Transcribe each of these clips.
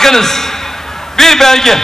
Bakınız bir belge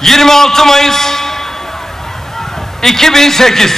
26 Mayıs 2008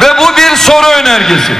ve bu bir soru önergesi.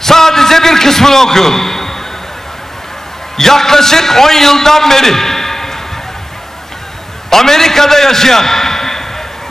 Sadece bir kısmını okuyorum. Yaklaşık 10 yıldan beri Amerika'da yaşayan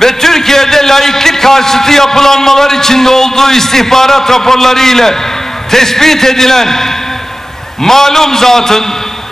ve Türkiye'de laiklik karşıtı yapılanmalar içinde olduğu istihbarat raporları ile tespit edilen malum zatın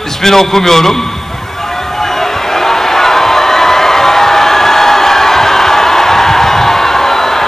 ismini okumuyorum.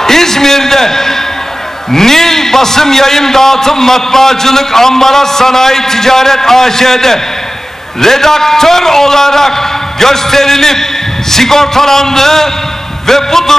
İzmir'de Nil Basım Yayın Dağıtım Matbaacılık Ambalaj Sanayi Ticaret AŞ'de redaktör olarak gösterilip sigortalandığı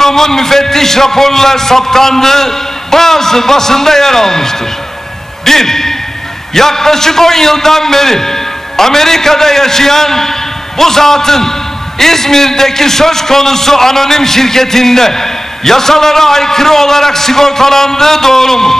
durumun müfettiş raporlar saptandığı bazı basında yer almıştır. Bir, yaklaşık 10 yıldan beri Amerika'da yaşayan bu zatın İzmir'deki söz konusu anonim şirketinde yasalara aykırı olarak sigortalandığı doğru mu?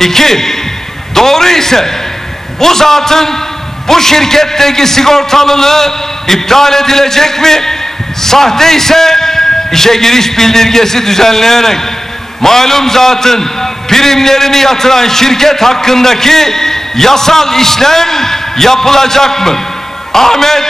İki, doğru ise bu zatın bu şirketteki sigortalılığı iptal edilecek mi? Sahte ise işe giriş bildirgesi düzenleyerek malum zatın primlerini yatıran şirket hakkındaki yasal işlem yapılacak mı? Ahmet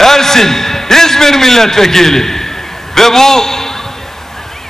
Ersin İzmir Milletvekili ve bu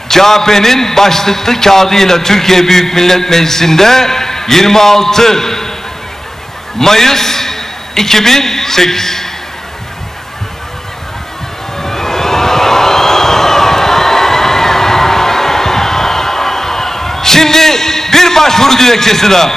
CHP'nin başlıklı kağıdıyla Türkiye Büyük Millet Meclisi'nde 26 Mayıs 2008 başvuru dilekçesi daha.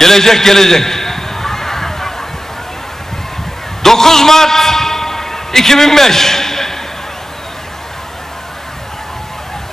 Gelecek gelecek. 9 Mart 2005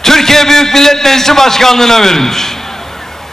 Türkiye Büyük Millet Meclisi Başkanlığı'na verilmiş.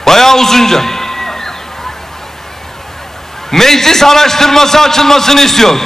Bayağı uzunca. Meclis araştırması açılmasını istiyor.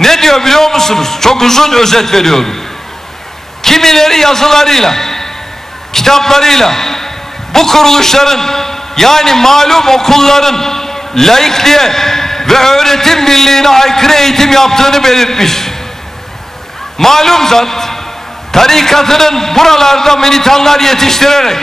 Ne diyor biliyor musunuz? Çok uzun özet veriyorum. Kimileri yazılarıyla, kitaplarıyla bu kuruluşların yani malum okulların laikliğe ve öğretim birliğine aykırı eğitim yaptığını belirtmiş. Malum zat tarikatının buralarda militanlar yetiştirerek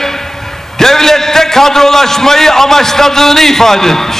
devlette kadrolaşmayı amaçladığını ifade etmiş.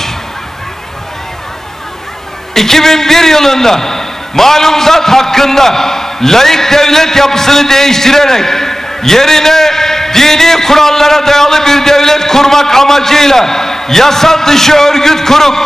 2001 yılında malum zat hakkında laik devlet yapısını değiştirerek yerine dini kurallara dayalı bir devlet kurmak amacıyla yasa dışı örgüt kurup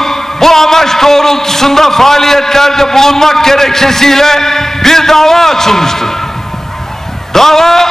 bu amaç doğrultusunda faaliyetlerde bulunmak gerekçesiyle bir dava açılmıştır. Dava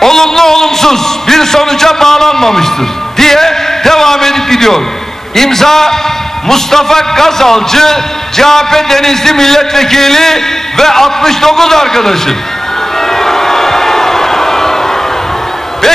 olumlu olumsuz bir sonuca bağlanmamıştır diye devam edip gidiyor. İmza Mustafa Gazalcı CHP Denizli Milletvekili ve 69 arkadaşı.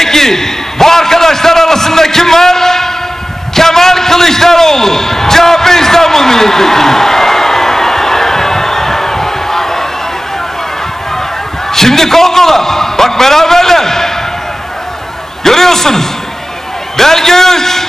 Peki bu arkadaşlar arasında kim var? Kemal Kılıçdaroğlu CHP İstanbul Milletvekili. Şimdi kol kola. Bak beraberler. Görüyorsunuz. Belge 3.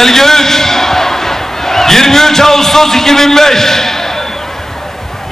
Belge 3 23 Ağustos 2005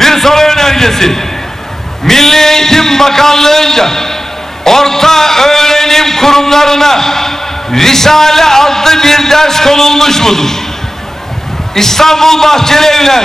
Bir soru önergesi Milli Eğitim Bakanlığı'nca orta öğrenim kurumlarına Risale adlı bir ders konulmuş mudur? İstanbul Bahçelievler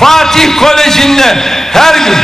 Fatih Koleji'nde her gün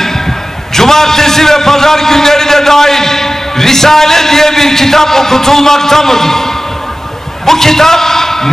cumartesi ve pazar günleri de dahil Risale diye bir kitap okutulmakta mıdır? Bu kitap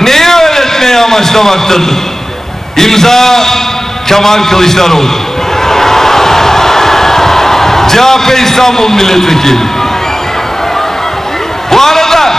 neyi öğretmeye amaçlamaktadır? İmza Kemal Kılıçdaroğlu. CHP İstanbul Milletvekili. Bu arada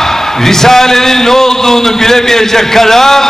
Risale'nin ne olduğunu bilemeyecek kadar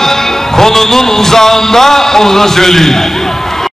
konunun uzağında onu da söyleyeyim.